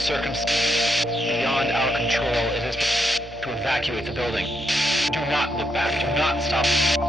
Circumstances beyond our control, it is to evacuate the building. Do not look back. Do not stop.